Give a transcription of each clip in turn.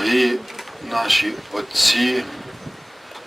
Дорогі наші отці,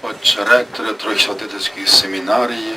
отче ректори Тройсвятительської семінарії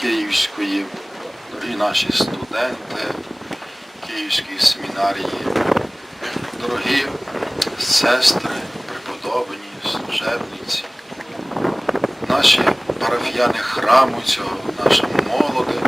Київської, дорогі наші студенти Київської семінарії, дорогі сестри, преподобні, служебниці, наші парафіяни храму цього, наша молоде,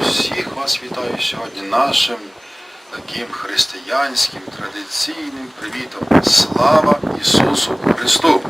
всіх вас вітаю сьогодні нашим таким християнським традиційним привітом. Слава Ісусу Христу!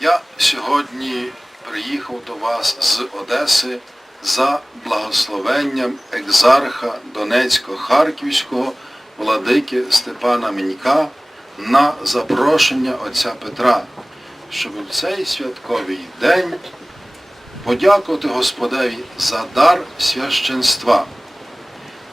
Я сьогодні приїхав до вас з Одеси за благословенням екзарха Донецько-Харківського владики Степана Мінька на запрошення отця Петра, щоб в цей святковий день подякувати Господеві за дар священства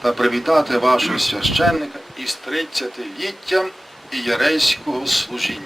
та привітати вашого священника із 30-літтям ієрейського служіння.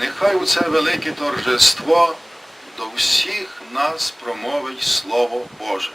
Нехай у це велике торжество до всіх нас промовить Слово Боже.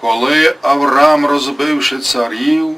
Коли Авраам, розбивши царів,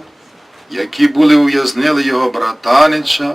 які були ув'язнили його братанича,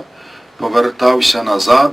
повертався назад,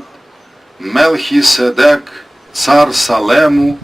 Мелхіседек, цар Салему,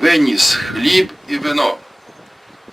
виніс хліб і вино.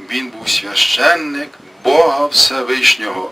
Він був священник Бога Всевишнього,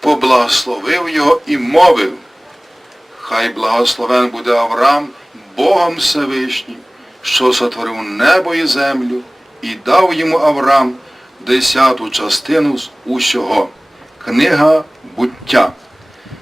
поблагословив його і мовив, хай благословен буде Авраам Богом Всевишнім, що сотворив небо і землю, і дав йому Авраам десяту частину з усього. Книга буття.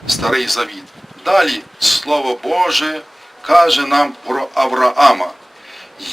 Старий Завіт. Далі Слово Боже каже нам про Авраама.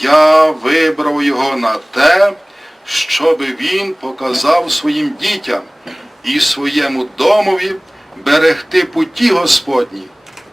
Я вибрав його на те, щоб він показав своїм дітям і своєму домові берегти путі Господні,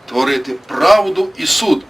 творити правду і суд,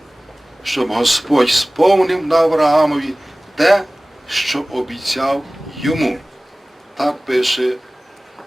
щоб Господь сповнив на Авраамові те, що обіцяв йому. Так пише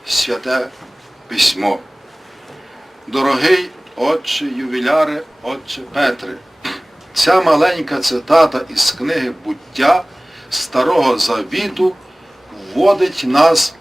Святе Письмо. Дорогий отче ювіляре, отче Петре, ця маленька цитата із книги буття Старого Завіту вводить нас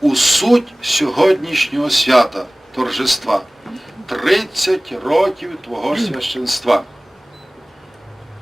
у суть сьогоднішнього свята, торжества. 30 років Твого священства.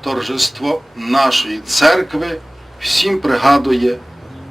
Торжество нашої церкви всім пригадує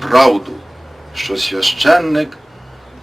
правду, що священник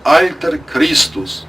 Альтер Крістус,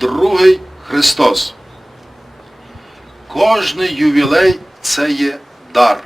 другий Христос. Кожний ювілей це є дар.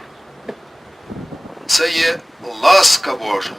Це є ласка Божа,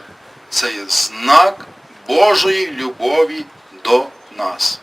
це є знак Божої любові до нас.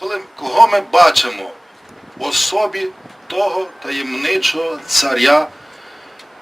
Коли, кого ми бачимо в особі того таємничого царя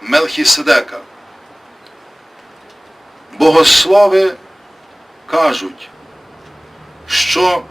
Мелхіседека? Богослови кажуть, що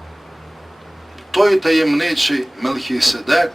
той таємничий Мелхіседек,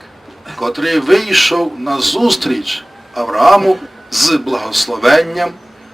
котрий вийшов на зустріч Аврааму з благословенням,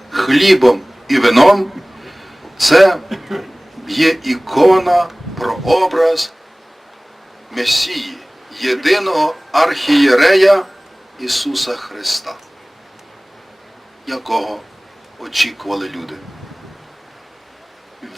хлібом і вином, це є ікона, прообраз Месії, єдиного архієрея Ісуса Христа, якого очікували люди.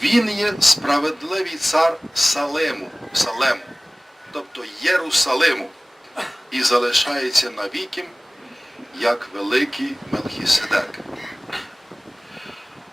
Він є справедливий цар Салему, Салему, тобто Єрусалиму, і залишається навіки, як великий Мелхіседек.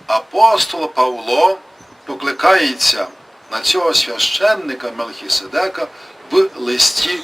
Апостол Павло покликається на цього священника Мелхіседека в листі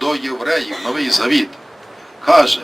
до євреїв, Новий Завіт. Каже,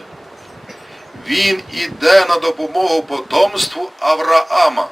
він іде на допомогу потомству Авраама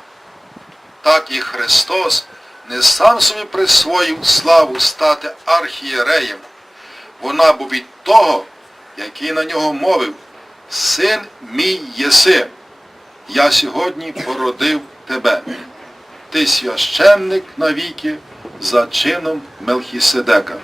так і Христос не сам собі присвоїв славу стати архієреєм. Вона був від того, який на нього мовив, Син мій єси, я сьогодні породив тебе. Ти священник навіки за чином Мелхіседека.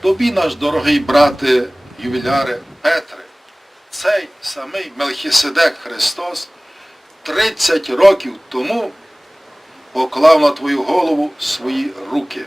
Тобі, наш дорогий брате ювіляре Петре, цей самий Мелхіседек Христос 30 років тому поклав на твою голову свої руки,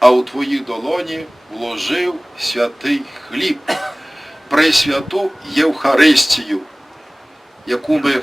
а у твої долоні вложив святий хліб, пресвяту Євхаристію, яку ми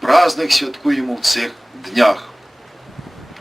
праздник святкуємо в цих днях.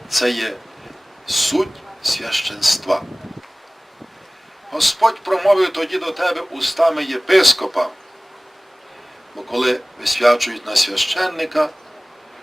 Це є суть священства. Господь промовив тоді до тебе устами єпископа, бо коли висвячують на священника,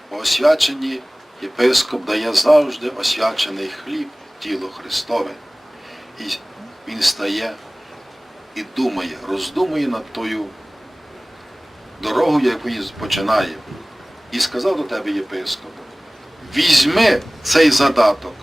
по освяченні єпископ дає завжди освячений хліб, тіло Христове. І він стає і думає, роздумує над тою дорогою, яку він починає. І сказав до тебе єпископ, візьми цей задаток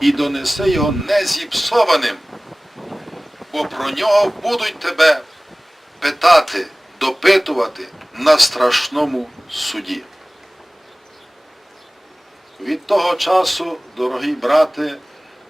і донеси його не зіпсованим, бо про нього будуть тебе питати, допитувати на страшному суді. Від того часу, дорогі брати,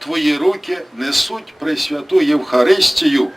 твої руки несуть Пресвяту Євхаристію,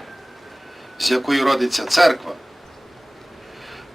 з якої родиться церква.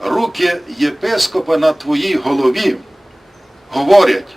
Руки єпископа на твоїй голові говорять,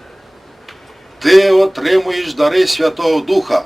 ти отримуєш дари Святого Духа,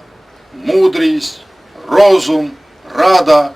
мудрість, розум, рада,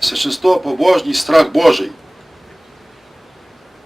всечисто побожність, страх Божий.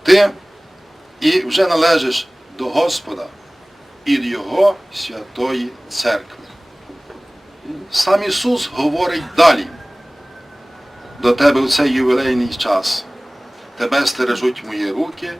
Ти і вже належиш до Господа і Його святої церкви. Сам Ісус говорить далі до тебе в цей ювілейний час. Тебе стережуть мої руки,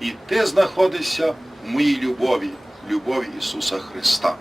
і ти знаходишся в моїй любові, любові Ісуса Христа.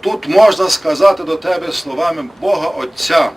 Тут можна сказати до тебе словами Бога Отця,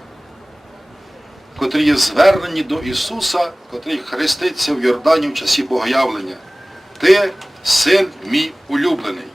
котрі є звернені до Ісуса, котрий хреститься в Йордані в часі Богоявлення. Ти син мій улюблений.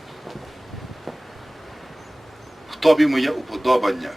В тобі моє уподобання.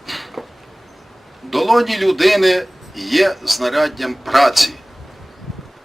Долоні людини є знаряддям праці,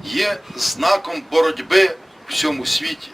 є знаком боротьби в всьому світі.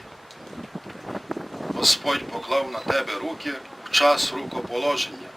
Господь поклав на тебе руки в час рукоположення.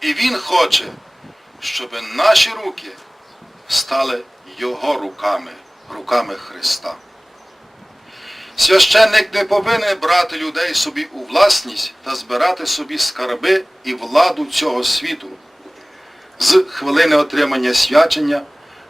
І Він хоче, щоб наші руки стали Його руками, руками Христа. Священник не повинен брати людей собі у власність та збирати собі скарби і владу цього світу. З хвилини отримання свячення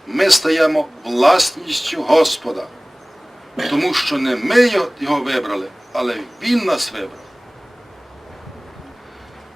ми стаємо власністю Господа, тому що не ми його вибрали, але Він нас вибрав.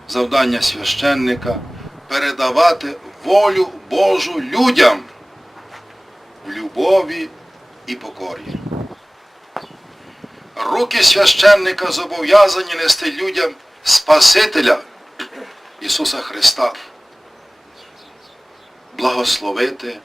Завдання священника передавати волю Божу людям в любові і покорі. Руки священника зобов'язані нести людям Спасителя Ісуса Христа благословити,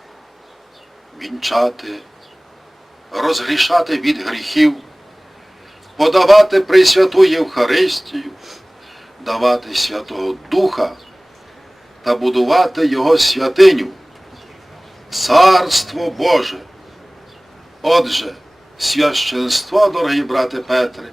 вінчати, розгрішати від гріхів, подавати Пресвяту Євхаристію, давати Святого Духа та будувати Його святиню, Царство Боже. Отже, священство, дорогі брати Петре,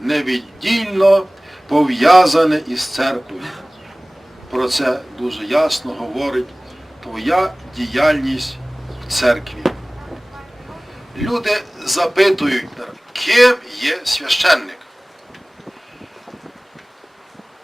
невіддільно пов'язане із церквою. Про це дуже ясно говорить твоя діяльність в церкві. Люди запитують, ким є священник.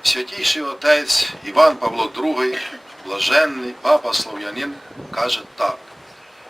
Святійший отець Іван Павло II, блаженний папа Слов'янин, каже так.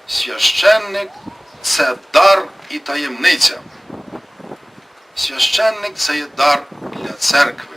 Священник це дар і таємниця. Священник це є дар для церкви.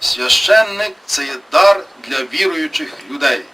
Священник це є дар для віруючих людей.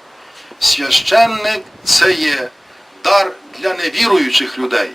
Священник це є дар для невіруючих людей,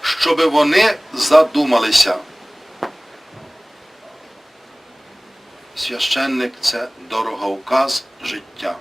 щоб вони задумалися. Священник це дороговказ життя,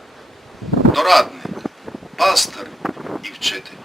дорадник, пастир і вчитель.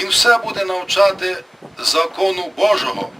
Він все буде навчати закону Божого,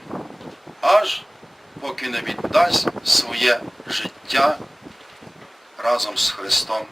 аж поки не віддасть своє життя разом з Христом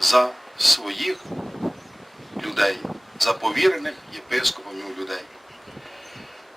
за своїх людей, за повірених єпископом людей.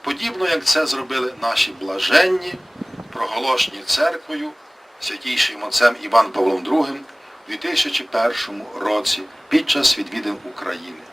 Подібно, як це зробили наші блаженні, проголошені церквою, святійшим отцем Іван Павлом II у 2001 році під час відвідин України.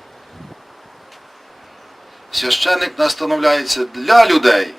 Священник настановляється для людей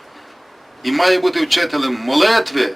і має бути вчителем молитви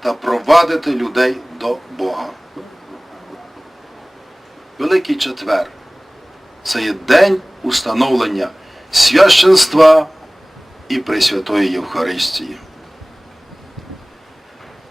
та провадити людей до Бога. Великий четвер це є день установлення священства і Пресвятої Євхаристії.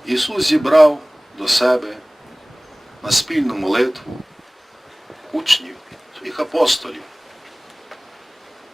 Ісус зібрав до себе на спільну молитву учнів, своїх апостолів.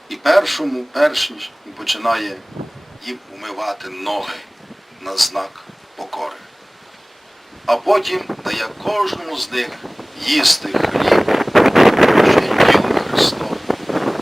І першому, перш ніж він починає їм умивати ноги на знак покори. А потім дає кожному з них їсти хліб, що є тілом Христовим,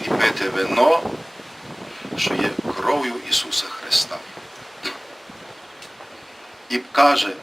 і пити вино, що є кров'ю Ісуса Христа. І каже,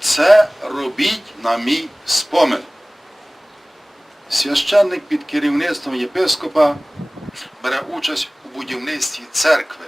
це робіть на мій спомин. Священник під керівництвом єпископа бере участь у будівництві церкви,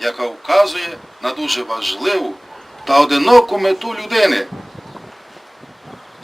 яка вказує на дуже важливу та одиноку мету людини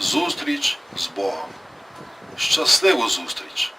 зустріч з Богом. Щасливу зустріч.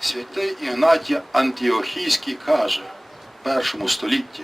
Святий Ігнатій Антіохійський каже в першому столітті,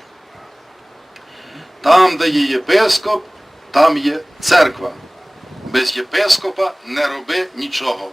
там, де є єпископ, там є церква. Без єпископа не роби нічого.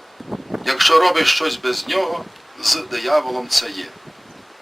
Якщо робиш щось без нього, з дияволом це є.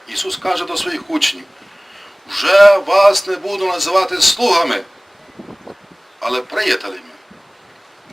Ісус каже до своїх учнів, вже вас не буду називати слугами, але приятелями.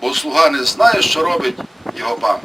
Бо слуга не знає, що робить його пан,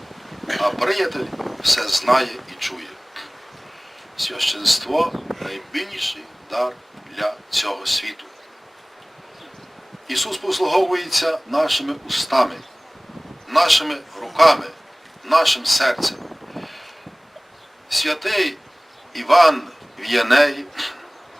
а приятель все знає і чує. Священство найбільший дар для цього світу. Ісус послуговується нашими устами, нашими руками, нашим серцем. Святий Іван В'яней,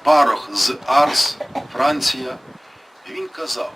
парох з Арс, Франція, він казав,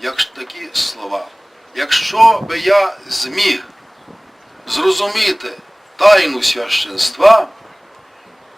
як такі слова, якщо би я зміг зрозуміти тайну священства,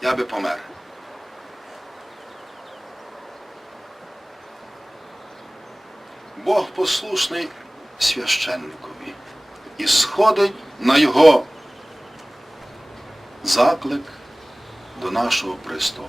я би помер. Бог послушний священникові і сходить на його заклик до нашого престолу.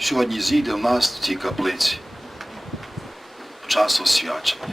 Сьогодні зійде в нас в цій каплиці в час освячення.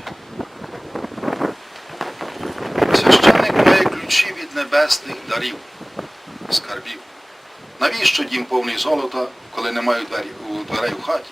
Священник має ключі від небесних дарів, скарбів. Навіщо дім повний золота, коли немає дверей у хаті?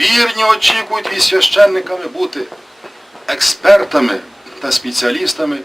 Вірні очікують від священниками бути експертами та спеціалістами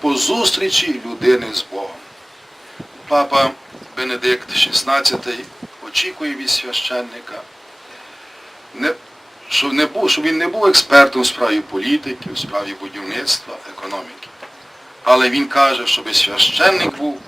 по зустрічі людини з Богом. Папа Бенедикт XVI очікує від священника, щоб, не був, щоб він не був експертом у справі політики, у справі будівництва, економіки. Але він каже, щоб священник був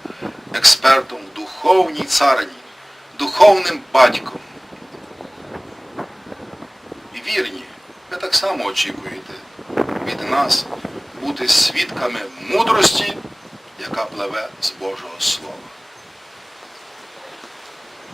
експертом в духовній царині, духовним батьком. І вірні, ви так само очікуєте від нас бути свідками мудрості, яка пливе з Божого Слова.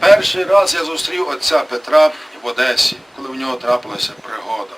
Перший раз я зустрів отця Петра в Одесі, коли в нього трапилася пригода.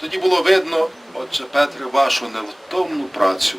Тоді було видно, отче Петре, вашу невтомну працю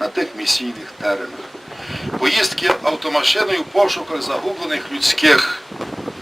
на тих місійних теренах. Поїздки автомашиною в пошуках загублених людських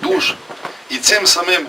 душ. І цим самим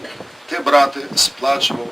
ти, брате, сплачував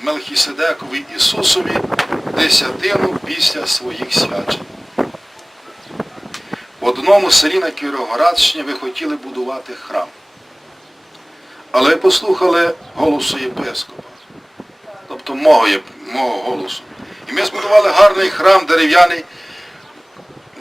Мелхіседекові Ісусові десятину після своїх свячень. В одному селі на Кіровоградщині ви хотіли будувати храм. Але послухали голосу єпископа, тобто мого, мого голосу. І ми збудували гарний храм дерев'яний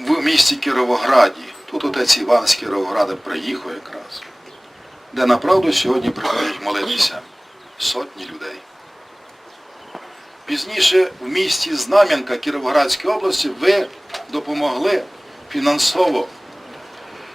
в місті Кіровограді. Тут отець Іван з Кіровограда приїхав якраз, де направду сьогодні приходять молитися сотні людей. Пізніше в місті Знам'янка Кіровоградської області ви допомогли фінансово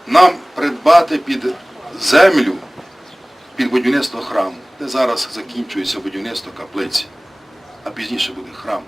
нам придбати під землю, під будівництво храму, де зараз закінчується будівництво каплиці, а пізніше буде храм.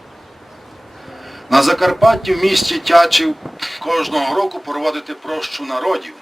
На Закарпатті в місті Тячів кожного року проводити прощу народів.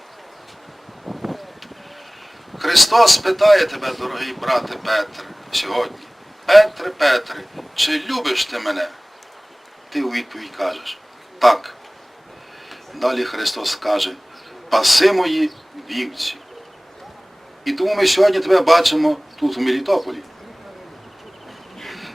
Христос питає тебе, дорогий брате Петре, сьогодні. Петре, Петре, чи любиш ти мене? Ти у відповідь кажеш, так. Далі Христос каже, паси мої вівці. І тому ми сьогодні тебе бачимо тут у Мелітополі,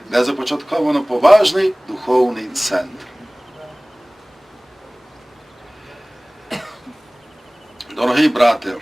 де започатковано поважний духовний центр. Дорогий брате,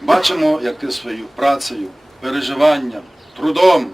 бачимо, як ти своєю працею, переживанням, трудом,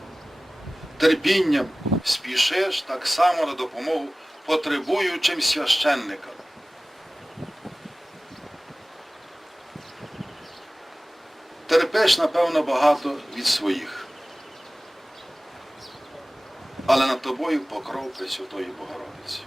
терпінням спішиш так само на допомогу потребуючим священникам. Терпиш, напевно, багато від своїх. Але над тобою покров Пресвятої Богородиці.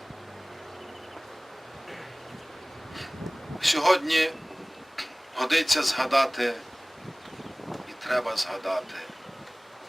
Сьогодні годиться згадати і треба згадати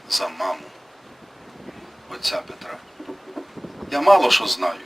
за маму отця Петра. Я мало що знаю.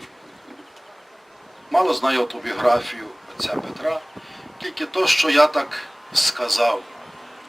Мало знаю автобіографію отця Петра, тільки то, що я так сказав,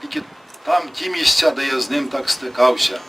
тільки там ті місця, де я з ним так стикався.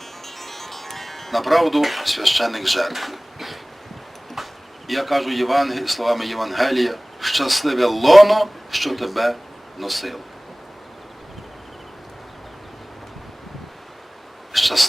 Направду священик жертви. Я кажу Євангелі, словами Євангелія, щасливе лоно, що тебе носило.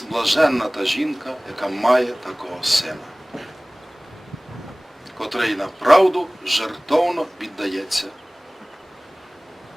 Блаженна та жінка, яка має такого сина, котрий направду жертовно віддається.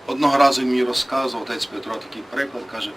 Одного разу мені розказував, отець Петро такий приклад, каже,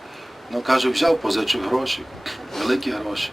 ну каже, взяв позичив гроші, великі гроші.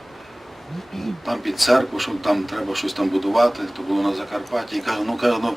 Там під церкву, що там треба щось там будувати, то було на Закарпатті, і каже, ну каже, ну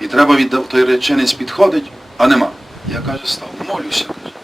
і треба віддав той речинець підходить, а нема. Я каже, став, молюся, каже.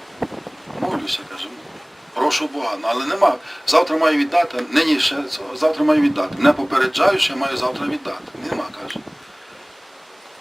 Молюся, каже. Прошу Бога, але нема. Завтра маю віддати, нині ще завтра маю віддати. Мене попереджаю, що маю завтра віддати. Нема, каже.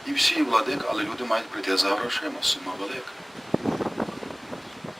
І всі владик, але люди мають прийти за грошима, сума велика.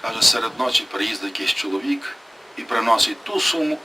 Каже, серед ночі приїздить якийсь чоловік і приносить ту суму,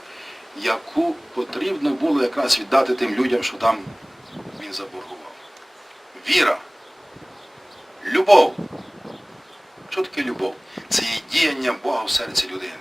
яку потрібно було якраз віддати тим людям, що там він заборгував. Віра. Любов. Що таке любов? Це є діяння Бога в серці людини.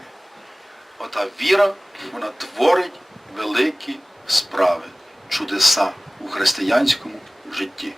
Ота віра, вона творить великі справи, чудеса у християнському житті.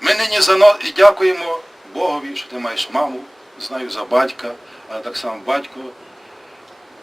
Ми нині і дякуємо Богові, що ти маєш маму, знаю за батька, але так само батько,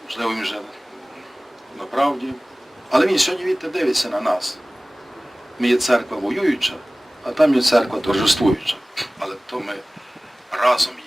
можливо, він вже на. Але він сьогодні відте дивиться на нас. Ми є церква воююча, а там є церква торжествуюча. Але то ми разом є.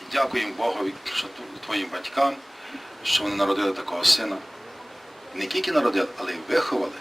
І дякуємо Богові, що твоїм батькам, що вони народили такого сина. Не тільки народили, але й виховали.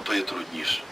Ото є трудніше.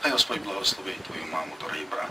Хай Господь благословить твою маму, дорогий брат,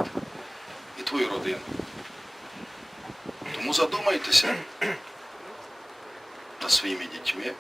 і твою родину. Тому задумайтеся над своїми дітьми.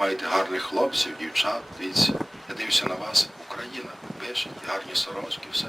Маєте гарних хлопців, дівчат, дивіться. Я дивлюся на вас, Україна, пише, гарні сорочки, все.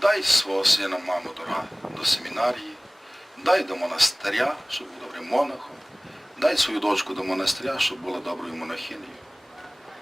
Дай свого сина, маму, дорога, до семінарії, дай до монастиря, щоб був добрим монахом, дай свою дочку до монастиря, щоб була доброю монахинею.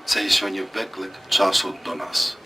Це і сьогодні виклик часу до нас.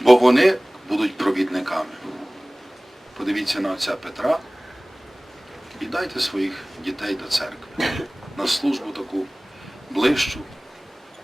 Бо вони будуть провідниками. Подивіться на отця Петра і дайте своїх дітей до церкви на службу таку ближчу,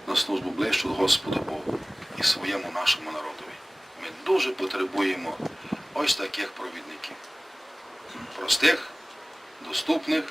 на службу ближчу Господу Богу і своєму нашому народові. Ми дуже потребуємо ось таких провідників. Простих, доступних,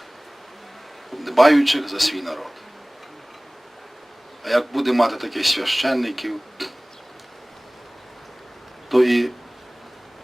дбаючих за свій народ. А як буде мати таких священників, то і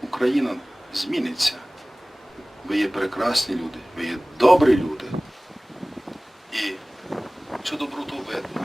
Україна зміниться. Ви є прекрасні люди, ви є добрі люди. І цю доброту видно.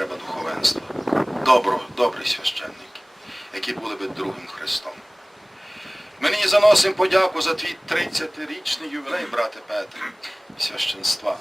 Треба духовенства. Добро, добрі священники, які були би другим Христом. Ми нині заносимо подяку за твій 30-річний ювілей, брате Петре, священства.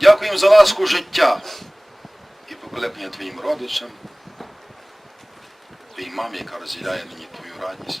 Дякуємо за ласку життя і покликання твоїм родичам, твоїй мамі, яка розділяє нині твою радість.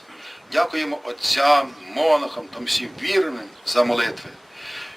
Дякуємо отцям, монахам, там всім вірним за молитви.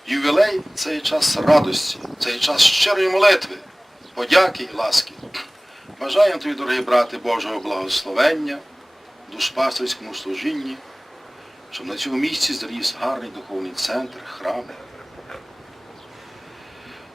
Ювілей це є час радості, це є час щирої молитви, подяки і ласки. Бажаємо тобі, дорогі брати, Божого благословення, душпастерському служінні, щоб на цьому місці зріс гарний духовний центр, храм.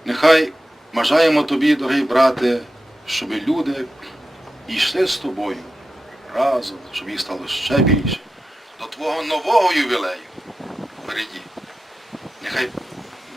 Нехай бажаємо тобі, дорогі брати, щоб люди йшли з тобою разом, щоб їх стало ще більше. до Твого нового ювілею впереді. Нехай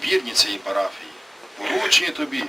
вірні цієї парафії, поручені тобі,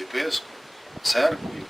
єпископ, церквою,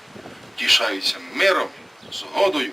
тішаються миром, згодою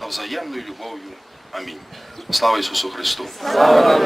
та взаємною любов'ю. Амінь. Слава Ісусу Христу! Слава.